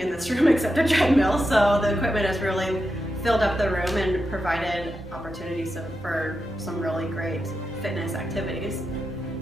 in this room except a treadmill, so the equipment has really filled up the room and provided opportunities for some really great fitness activities.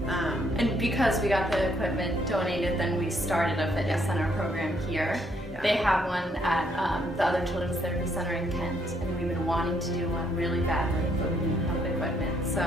Um, and because we got the equipment donated, then we started a fitness yeah. center program here. Yeah. They have one at um, the other Children's Therapy Center in Kent, and we've been wanting to do one really badly, but we didn't have the equipment. So,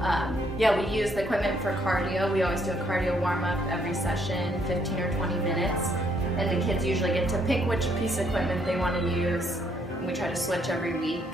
um, yeah, we use the equipment for cardio. We always do a cardio warm up every session, 15 or 20 minutes, and the kids usually get to pick which piece of equipment they want to use. And we try to switch every week.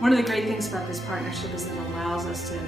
One of the great things about this partnership is that it allows us to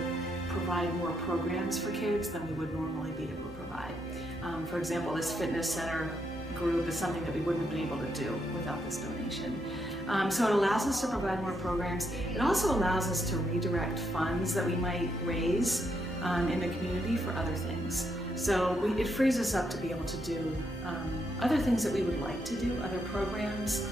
provide more programs for kids than we would normally be able to provide. Um, for example, this fitness center group is something that we wouldn't have been able to do without this donation. Um, so it allows us to provide more programs. It also allows us to redirect funds that we might raise um, in the community for other things. So we, it frees us up to be able to do um, other things that we would like to do, other programs,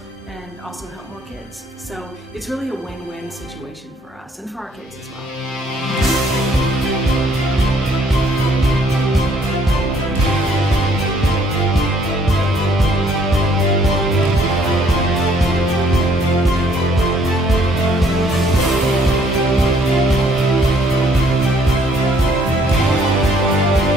and also help more kids. So it's really a win-win situation for us and for our kids as well.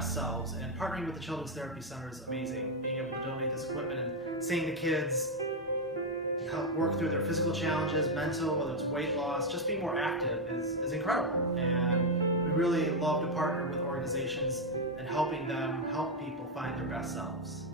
Best selves. And partnering with the Children's Therapy Center is amazing. Being able to donate this equipment and seeing the kids help work through their physical challenges, mental, whether it's weight loss, just being more active is, is incredible. And we really love to partner with organizations and helping them help people find their best selves.